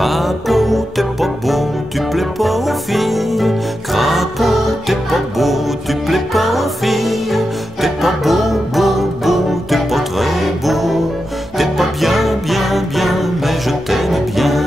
Crapaud, t'es pas beau, tu plais pas aux filles. Crapaud, t'es pas beau, tu plais pas aux filles. T'es pas beau, beau, beau, t'es pas très beau. T'es pas bien, bien, bien, mais je t'aime bien.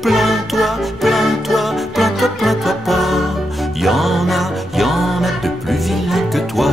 Plains-toi, plains-toi, plains-toi, plains-toi pas. Y en a, y en a de plus vilains que toi.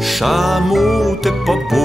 Chameau, t'es pas beau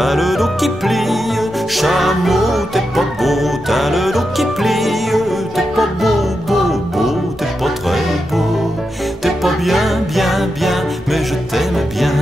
t'as le dos qui plie. Chameau, t'es pas beau, t'as le dos qui plie. T'es pas beau, beau, beau, t'es pas très beau. T'es pas bien, bien, bien, mais je t'aime bien.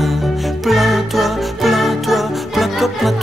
Plains-toi, plains-toi, plains-toi, plains-toi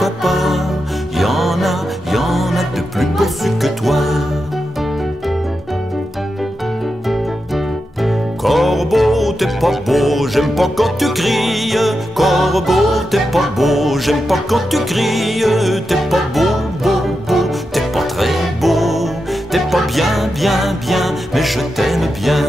t'es pas beau, j'aime pas quand tu cries. Corbeau, t'es pas beau, j'aime pas quand tu cries. T'es pas beau, beau, beau, t'es pas très beau. T'es pas bien, bien, bien, mais je t'aime bien.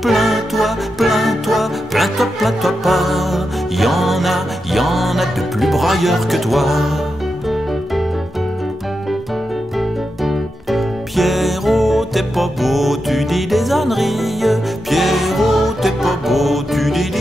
Plains-toi, plains-toi, plains-toi, plains-toi pas. Y en a, y en a de plus brailleurs que toi. Pierrot, t'es pas beau, tu dis des âneries.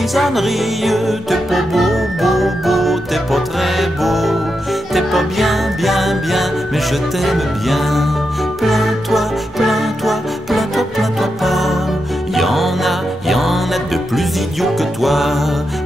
T'es pas beau, beau, beau, t'es pas très beau. T'es pas bien, bien, bien, mais je t'aime bien. Plains-toi, plains-toi, plains-toi, plains-toi pas. Y en a, y en a de plus idiots que toi.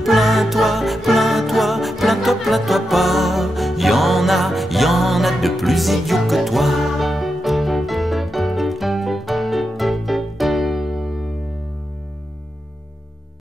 Plains-toi, plains-toi, plains-toi, plains-toi pas.